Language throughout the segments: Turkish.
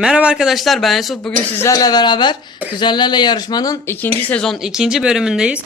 Merhaba arkadaşlar ben Yusuf. Bugün sizlerle beraber Güzellerle Yarışmanın ikinci sezon ikinci bölümündeyiz.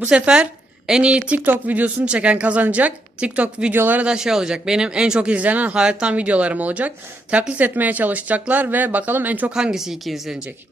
Bu sefer en iyi TikTok videosunu çeken kazanacak. TikTok videoları da şey olacak. Benim en çok izlenen hayattan videolarım olacak. Taklit etmeye çalışacaklar ve bakalım en çok hangisi iki izlenecek.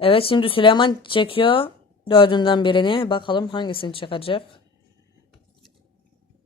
Evet şimdi Süleyman çekiyor dördünden birini. Bakalım hangisini çekecek.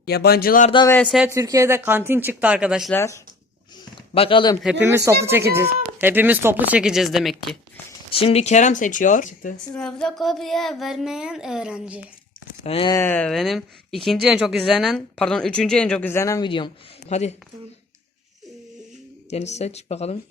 Yabancılarda vs Türkiye'de kantin çıktı arkadaşlar. Bakalım hepimiz toplu çekeceğiz. Hepimiz toplu çekeceğiz demek ki. Şimdi Kerem seçiyor. Çıktı. Sınavda kopya vermeyen öğrenci. Ee, benim ikinci en çok izlenen pardon üçüncü en çok izlenen videom. Hadi. Deniz seç bakalım.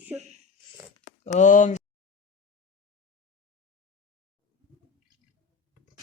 Oo,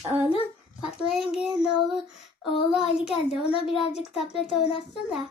Oğlum Fatma yengenin oğlu, oğlu Ali geldi. Ona birazcık tablet oynatsana.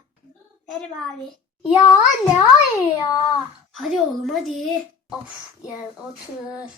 Verim abi. Ya anne hayır ya. Hadi oğlum hadi. Of gel otur.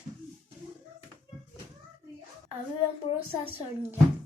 Abi ben sen söyleyeceğim.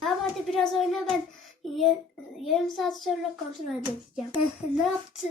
Tamam hadi biraz oyna ben ye- yarım saat sonra kontrol edeceğim. Ne yaptı?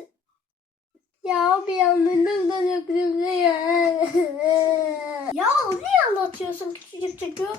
Ya bir yanlarından döktüm ya. ya oğlum niye anlatıyorsun küçücük çocuğu?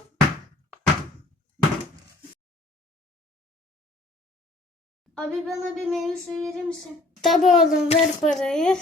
Abi bana bir meyve suyu verir misin? Tabii oğlum ver parayı.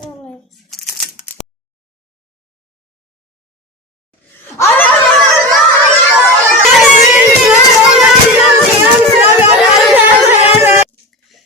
Evet.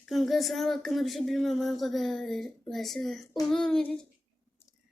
Kanka sana hakkında bir şey bilmiyorum. Bana kopya ver, versene. Olur verir.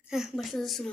Heh başladı sınav.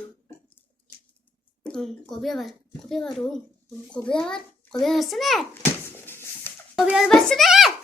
Oğlum kopya ver. Kopya ver oğlum. Oğlum, kopya ver. Kopya versene. Kopya versene.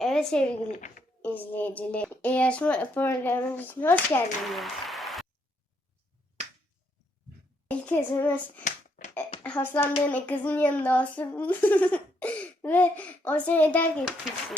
Evet sevgili izleyiciler, yarışma programımıza hoş geldiniz. İlk e, hoşlandığın kızın yanında olsun ve o seni terk etmişti.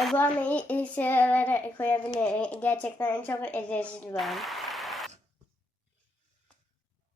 E, bu anı ilk sıralara koyabilir. E, Gerçekten çok ezeli bir an.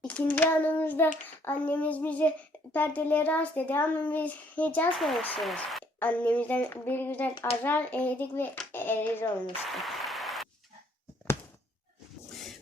İkinci anımızda annemiz bize perdeleri as dedi ama biz hiç asmamışız. Annemizden bir güzel azar eğdik ve eğri olmuştu.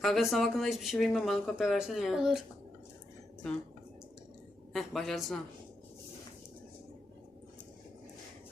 Kanka sınav hakkında hiçbir şey bilmiyorum. Bana kopya versene ya. Olur. Tamam. Heh başladı sınav.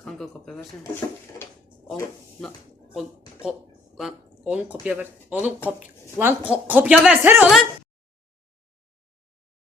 Kanka kopya versene. Oğlum, na, oğlum, ko, lan, oğlum kopya ver. Oğlum kop, lan ko- kopya versene ulan.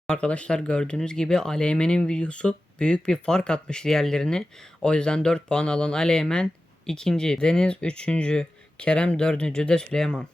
Arkadaşlar gördüğünüz gibi Aleymen'in videosu büyük bir fark atmış diğerlerine. O yüzden 4 puan alan Aleymen ikinci, Deniz üçüncü, Kerem dördüncü de Süleyman.